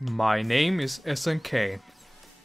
My name is SNK,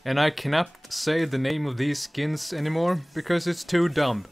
and I cannot say the name of these skins anymore because it's too dumb.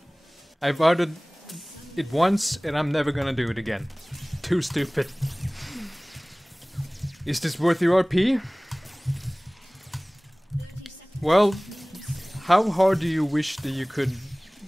I've uttered it once and I'm never gonna do it again. Too stupid. Is this worth your RP? Well, how hard do you wish that you could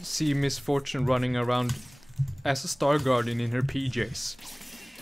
see Miss Fortune running around as a Star Guardian in her PJs?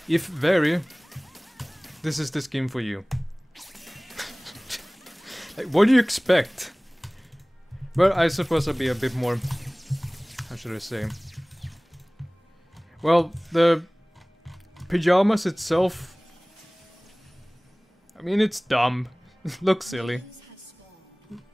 If very, this is the skin for you. What do you expect? Well, I suppose I'll be a bit more... How should I say? Well, the pajamas itself... I mean, it's dumb. It looks silly.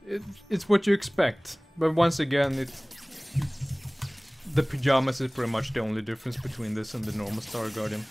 It, it's what you expect. But once again, it The pajamas is pretty much the only difference between this and the normal Star Guardian.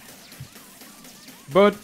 But...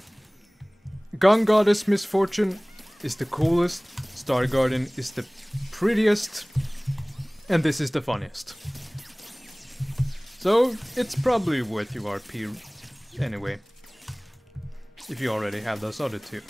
Gun Goddess Miss Fortune is the coolest, Star Guardian is the prettiest, and this is the funniest. So, it's probably worth your RP anyway. If you already have those other two.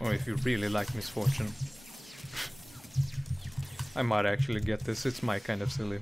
Or if you really like Miss Fortune. I might actually get this, it's my kind of silly.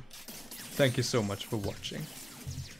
Thank you so much for watching.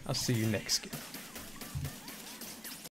I'll see you next game.